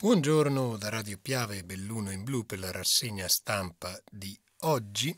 Buongiorno da Radio Piave Belluno in Blu per la rassegna stampa di oggi,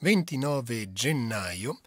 29 gennaio,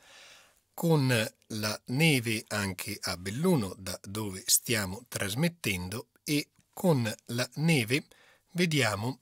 con la neve anche a Belluno, da dove stiamo trasmettendo, e con la neve vediamo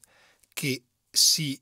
che si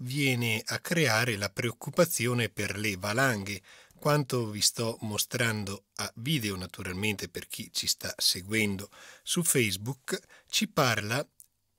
viene a creare la preoccupazione per le valanghe. Quanto vi sto mostrando a video, naturalmente per chi ci sta seguendo su Facebook, ci parla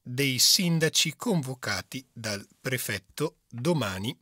dei sindaci convocati dal prefetto domani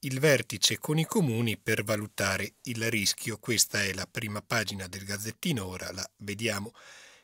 il vertice con i comuni per valutare il rischio. Questa è la prima pagina del Gazzettino, ora la vediamo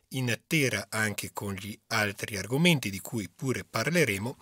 intera anche con gli altri argomenti di cui pure parleremo.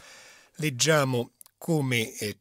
Leggiamo come eh,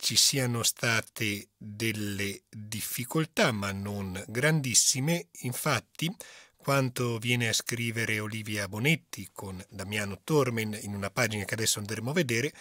ci siano state delle difficoltà, ma non grandissime. Infatti, quanto viene a scrivere Olivia Bonetti con Damiano Tormen in una pagina che adesso andremo a vedere,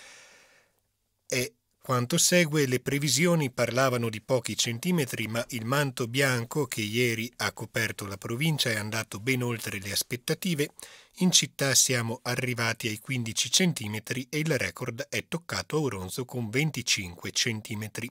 è quanto segue, le previsioni parlavano di pochi centimetri, ma il manto bianco che ieri ha coperto la provincia è andato ben oltre le aspettative. In città siamo arrivati ai 15 centimetri e il record è toccato a Oronzo con 25 centimetri.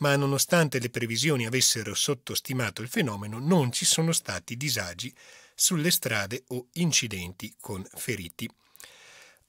Ma nonostante le previsioni avessero sottostimato il fenomeno, non ci sono stati disagi sulle strade o incidenti con feriti.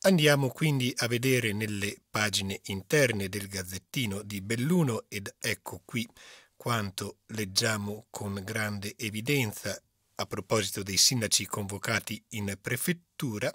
Andiamo quindi a vedere nelle pagine interne del Gazzettino di Belluno ed ecco qui quanto leggiamo con grande evidenza a proposito dei sindaci convocati in prefettura,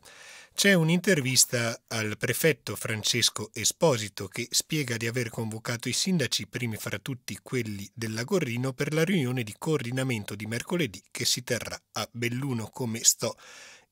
c'è un'intervista al prefetto Francesco Esposito che spiega di aver convocato i sindaci, primi fra tutti quelli dell'Agorrino, per la riunione di coordinamento di mercoledì che si terrà a Belluno, come sto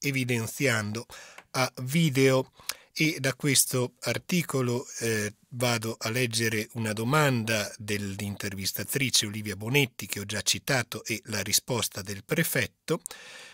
evidenziando a video e da questo articolo eh, vado a leggere una domanda dell'intervistatrice Olivia Bonetti che ho già citato e la risposta del prefetto.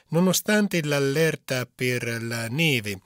Nonostante l'allerta per la neve,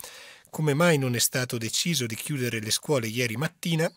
come mai non è stato deciso di chiudere le scuole ieri mattina?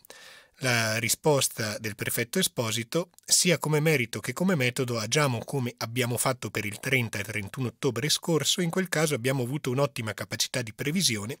La risposta del prefetto Esposito, sia come merito che come metodo, agiamo come abbiamo fatto per il 30 e 31 ottobre scorso, in quel caso abbiamo avuto un'ottima capacità di previsione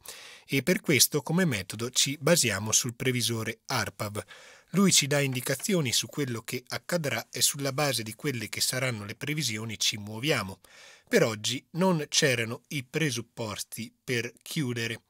e per questo come metodo ci basiamo sul previsore ARPAV. Lui ci dà indicazioni su quello che accadrà e sulla base di quelle che saranno le previsioni ci muoviamo. Per oggi non c'erano i presupposti per chiudere.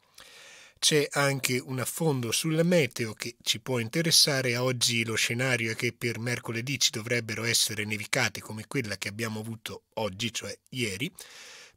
C'è anche un affondo sul meteo che ci può interessare. Oggi lo scenario è che per mercoledì ci dovrebbero essere nevicate come quella che abbiamo avuto oggi, cioè ieri.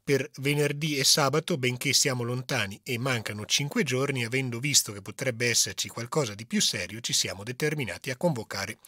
Per venerdì e sabato, benché siamo lontani e mancano cinque giorni, avendo visto che potrebbe esserci qualcosa di più serio, ci siamo determinati a convocare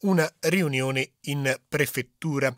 una riunione in prefettura.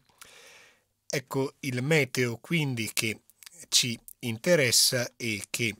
Ecco il meteo quindi che ci interessa e che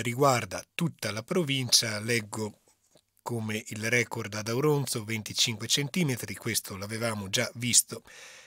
riguarda tutta la provincia, leggo come il record ad Auronzo 25 cm, questo l'avevamo già visto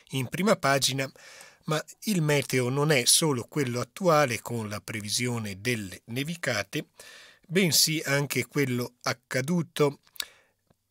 in prima pagina, ma il meteo non è solo quello attuale con la previsione delle nevicate, bensì anche quello accaduto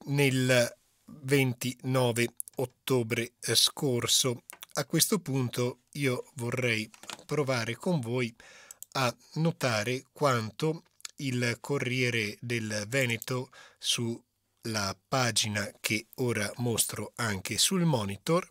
nel 29 ottobre scorso. A questo punto io vorrei provare con voi a a notare quanto il Corriere del Veneto sulla pagina che ora mostro anche sul monitor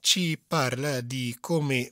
ci parla di come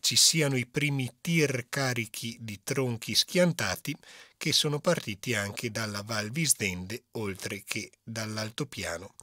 ci siano i primi tir carichi di tronchi schiantati che sono partiti anche dalla Val Visdende oltre che dall'altopiano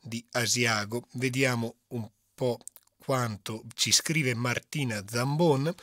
di Asiago. Vediamo un po' quanto ci scrive Martina Zambon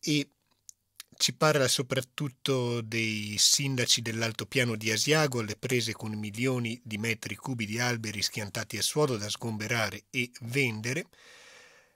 e ci parla soprattutto dei sindaci dell'altopiano di Asiago, alle prese con milioni di metri cubi di alberi schiantati a suolo da sgomberare e vendere.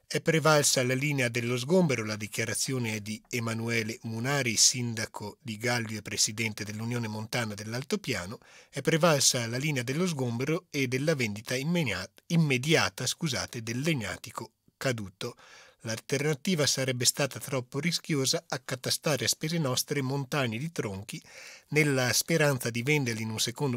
È prevalsa la linea dello sgombero, la dichiarazione è di Emanuele Munari, sindaco di Galvio e presidente dell'Unione Montana dell'Altopiano, è prevalsa la linea dello sgombero e della vendita immediata, immediata scusate, del legnatico caduto. L'alternativa sarebbe stata troppo rischiosa accatastare a spese nostre montagne di tronchi nella speranza di venderli in un secondo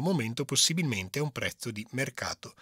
momento possibilmente a un prezzo di mercato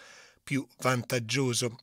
più vantaggioso.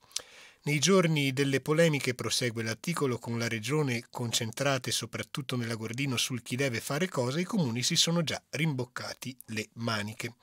Nei giorni delle polemiche prosegue l'articolo con la regione concentrate soprattutto nella Gordino sul chi deve fare cosa, i comuni si sono già rimboccati le maniche.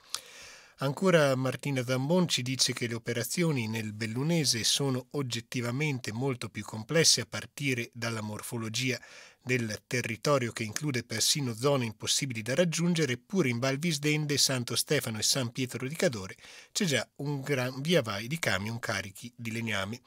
Ancora Martina Zambon ci dice che le operazioni nel bellunese sono oggettivamente molto più complesse a partire dalla morfologia del territorio che include persino zone impossibili da raggiungere, pure in Val Visdende, Santo Stefano e San Pietro di Cadore c'è già un gran via vai di camion carichi di legname.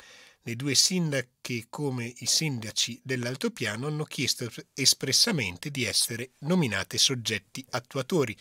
Le due sindache, come i sindaci dell'altopiano, hanno chiesto espressamente di essere nominate soggetti attuatori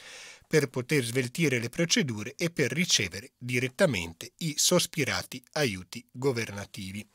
per poter sveltire le procedure e per ricevere direttamente i sospirati aiuti governativi.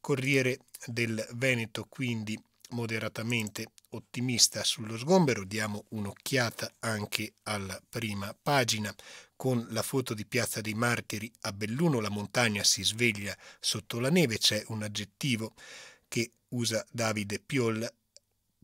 Corriere del Veneto quindi moderatamente ottimista sullo sgombero, diamo un'occhiata anche alla prima pagina con la foto di Piazza dei Martiri a Belluno, la montagna si sveglia sotto la neve, c'è un aggettivo che usa Davide Piol,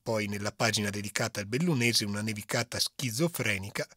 poi nella pagina dedicata al bellunese una nevicata schizofrenica,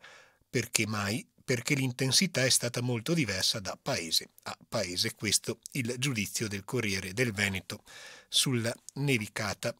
perché mai? Perché l'intensità è stata molto diversa da paese a paese, questo il giudizio del Corriere del Veneto sulla nevicata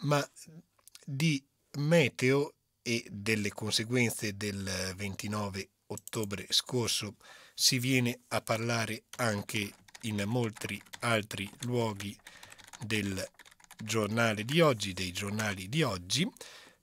ma di meteo e delle conseguenze del 29 ottobre scorso si viene a parlare anche in molti altri luoghi del giornale di oggi, dei giornali di oggi.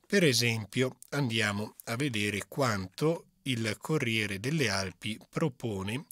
Per esempio andiamo a vedere quanto il Corriere delle Alpi propone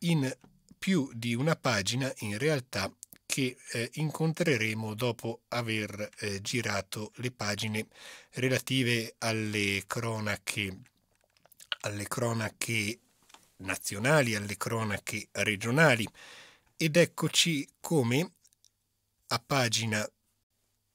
in più di una pagina in realtà che eh, incontreremo dopo aver eh, girato le pagine relative alle cronache, alle cronache nazionali, alle cronache regionali. Ed eccoci come a pagina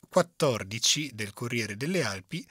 14 del Corriere delle Alpi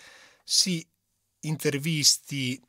si intervisti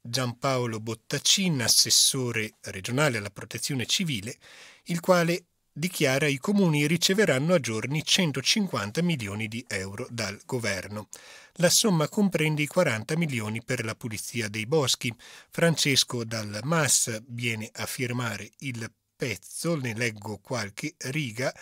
Giampaolo Bottacin, assessore regionale alla protezione civile, il quale dichiara i comuni riceveranno a giorni 150 milioni di euro dal governo. La somma comprende i 40 milioni per la pulizia dei boschi. Francesco dal MAS viene a firmare il pezzo, ne leggo qualche riga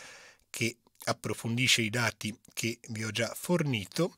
che approfondisce i dati che vi ho già fornito.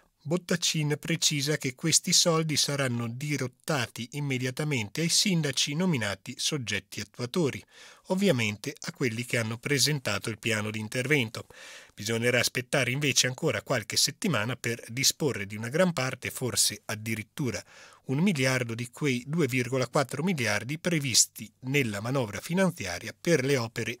Bottacin precisa che questi soldi saranno dirottati immediatamente ai sindaci nominati soggetti attuatori, ovviamente a quelli che hanno presentato il piano di intervento. Bisognerà aspettare invece ancora qualche settimana per disporre di una gran parte, forse addirittura un miliardo di quei 2,4 miliardi previsti nella manovra finanziaria per le opere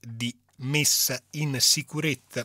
di messa in sicurezza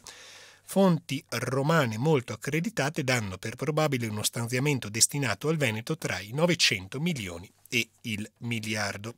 Fonti romane molto accreditate danno per probabile uno stanziamento destinato al Veneto tra i 900 milioni e il miliardo.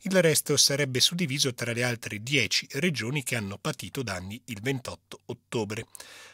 Il resto sarebbe suddiviso tra le altre 10 regioni che hanno patito danni il 28 ottobre.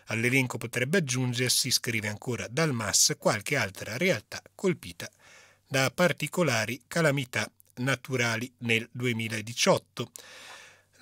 All'elenco potrebbe aggiungersi, scrive ancora dal MAS, qualche altra realtà colpita da particolari calamità naturali nel 2018.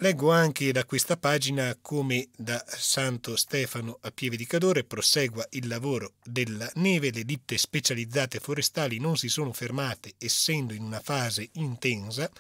Leggo anche da questa pagina come da Santo Stefano a Pieve di Cadore prosegua il lavoro della neve, le ditte specializzate forestali non si sono fermate essendo in una fase intensa,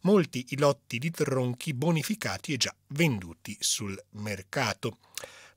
molti i lotti di tronchi bonificati e già venduti sul mercato.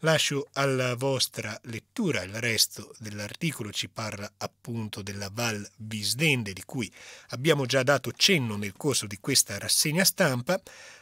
Lascio alla vostra lettura il resto dell'articolo, ci parla appunto della Val Visdende di cui abbiamo già dato cenno nel corso di questa rassegna stampa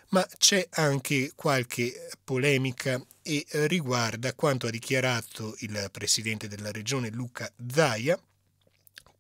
ma c'è anche qualche polemica e riguarda quanto ha dichiarato il presidente della regione Luca Zaia,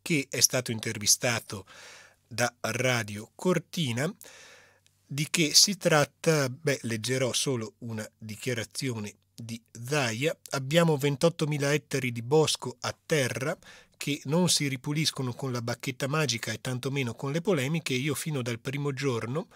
che è stato intervistato da Radio Cortina. Di che si tratta? Beh, leggerò solo una dichiarazione di Zaia. Abbiamo 28.000 ettari di bosco a terra che non si ripuliscono con la bacchetta magica e tantomeno con le polemiche, io fino dal primo giorno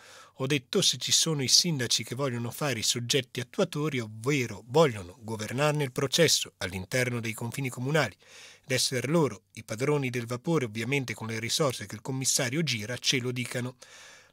ho detto se ci sono i sindaci che vogliono fare i soggetti attuatori, ovvero vogliono governarne il processo all'interno dei confini comunali ed essere loro i padroni del vapore, ovviamente con le risorse che il commissario gira, ce lo dicano.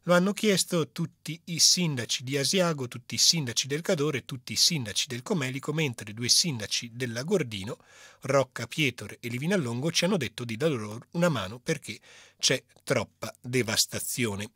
Lo hanno chiesto tutti i sindaci di Asiago, tutti i sindaci del Cadore, tutti i sindaci del Comelico, mentre due sindaci della Gordino, Rocca Pietore e Livinallongo, ci hanno detto di dare loro una mano perché c'è troppa devastazione.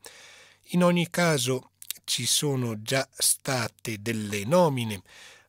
In ogni caso ci sono già state delle nomine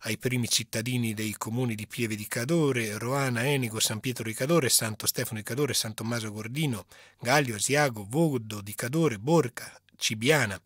ai primi cittadini dei comuni di Pieve di Cadore, Roana, Enigo, San Pietro di Cadore, Santo Stefano di Cadore, San Tommaso Gordino, Gaglio, Asiago, Vodo di Cadore, Borca, Cibiana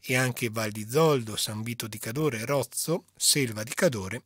e anche Val di Zoldo, San Vito di Cadore, Rozzo, Selva di Cadore,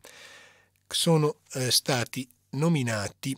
sono eh, stati nominati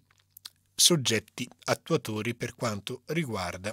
soggetti attuatori per quanto riguarda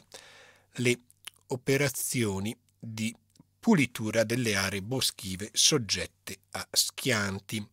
le operazioni di pulitura delle aree boschive soggette a schianti.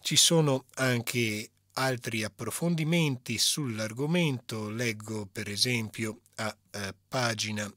Ci sono anche altri approfondimenti sull'argomento, leggo per esempio a eh, pagina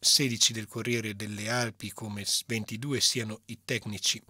16 del Corriere delle Alpi come 22 siano i tecnici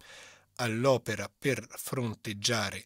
all'opera per fronteggiare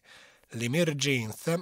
l'emergenza.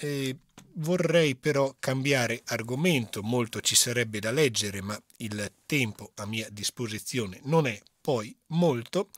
Eh, vorrei però cambiare argomento, molto ci sarebbe da leggere, ma il tempo a mia disposizione non è poi molto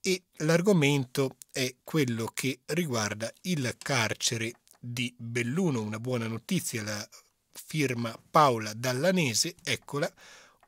e l'argomento è quello che riguarda il carcere di Belluno, una buona notizia, la firma Paola Dallanese, eccola,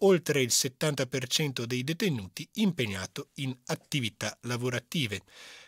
oltre il 70% dei detenuti impegnato in attività lavorative.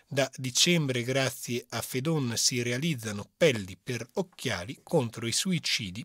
Da dicembre, grazie a Fedon, si realizzano pelli per occhiali contro i suicidi,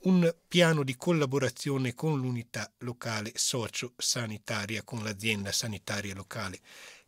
un piano di collaborazione con l'unità locale socio-sanitaria, con l'azienda sanitaria locale,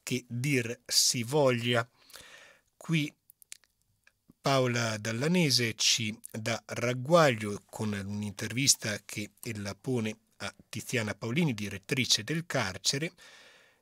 che dir si voglia. Qui Paola Dallanese ci dà ragguaglio con un'intervista che ella pone a Tiziana Paolini, direttrice del carcere,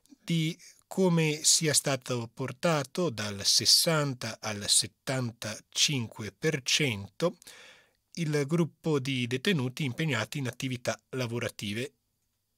di come sia stato portato dal 60 al 75% il gruppo di detenuti impegnati in attività lavorative.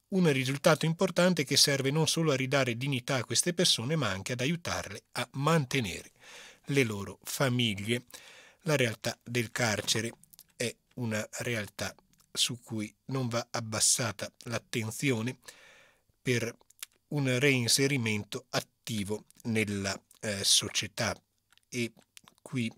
Un risultato importante che serve non solo a ridare dignità a queste persone, ma anche ad aiutarle a mantenere le loro famiglie. La realtà del carcere è una realtà su cui non va abbassata l'attenzione per un reinserimento attivo nella eh, società e qui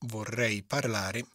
vorrei parlare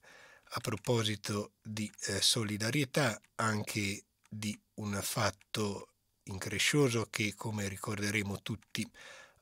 a proposito di eh, solidarietà anche di un fatto increscioso che come ricorderemo tutti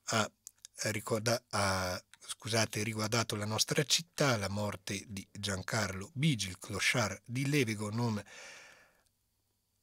ha, ricorda, ha scusate, riguardato la nostra città, la morte di Giancarlo Bigi, il clochard di Levego non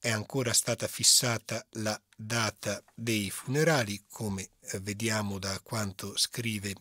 è ancora stata fissata la data dei funerali, come eh, vediamo da quanto scrive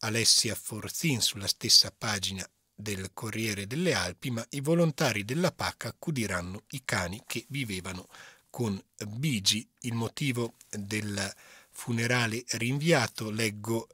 Alessia Forzin sulla stessa pagina del Corriere delle Alpi, ma i volontari della PAC accudiranno i cani che vivevano con Bigi. Il motivo del funerale rinviato, leggo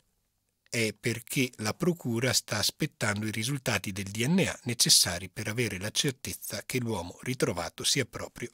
è perché la Procura sta aspettando i risultati del DNA necessari per avere la certezza che l'uomo ritrovato sia proprio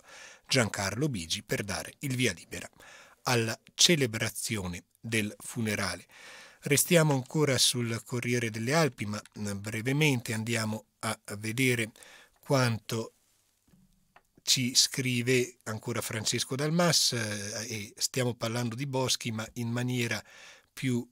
Giancarlo Bigi per dare il via libera alla celebrazione del funerale. Restiamo ancora sul Corriere delle Alpi, ma brevemente andiamo a vedere quanto ci scrive ancora Francesco Dalmas eh, e stiamo parlando di boschi, ma in maniera più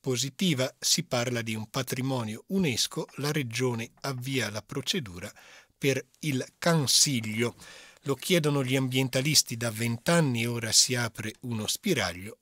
positiva si parla di un patrimonio UNESCO, la Regione avvia la procedura per il Consiglio. Lo chiedono gli ambientalisti da vent'anni ora si apre uno spiraglio.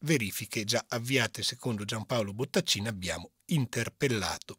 Verifiche già avviate secondo Giampaolo Bottaccini abbiamo interpellato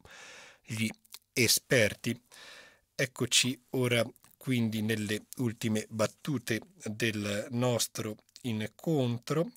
gli esperti. Eccoci ora quindi nelle ultime battute del nostro incontro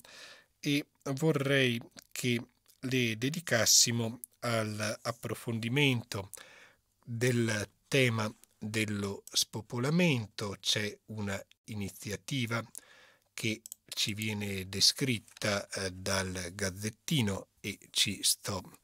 e vorrei che le dedicassimo all'approfondimento del tema dello spopolamento. C'è una iniziativa che ci viene descritta eh, dal Gazzettino e ci sto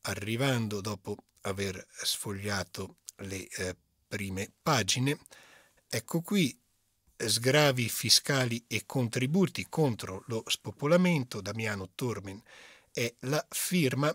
arrivando dopo aver sfogliato le eh, prime pagine. Ecco qui sgravi fiscali e contributi contro lo spopolamento, Damiano Tormen è la firma,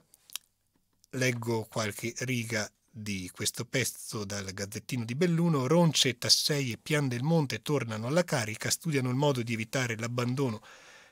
leggo qualche riga di questo pezzo dal Gazzettino di Belluno, Ronce, Tassei e Pian del Monte tornano alla carica, studiano il modo di evitare l'abbandono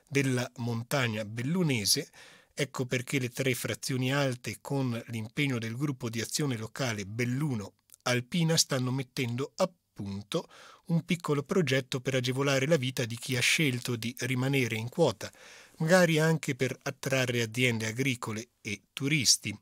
della montagna bellunese, ecco perché le tre frazioni alte con l'impegno del gruppo di azione locale Belluno Alpina stanno mettendo a punto un piccolo progetto per agevolare la vita di chi ha scelto di rimanere in quota, magari anche per attrarre aziende agricole e turisti.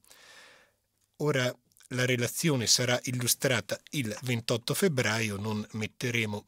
Ora la relazione sarà illustrata il 28 febbraio, non metteremo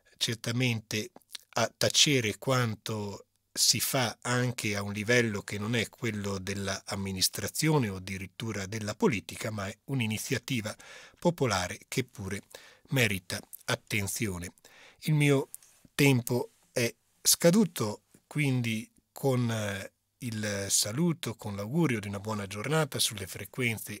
certamente a tacere quanto si fa anche a un livello che non è quello dell'amministrazione o addirittura della politica, ma è un'iniziativa popolare che pure merita attenzione. Il mio tempo è scaduto, quindi con eh, il saluto, con l'augurio di una buona giornata sulle frequenze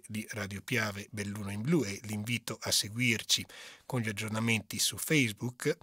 di Radio Piave Belluno in Blu e l'invito a seguirci con gli aggiornamenti su Facebook,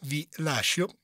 vi lascio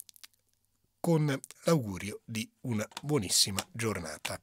con l'augurio di una buonissima giornata.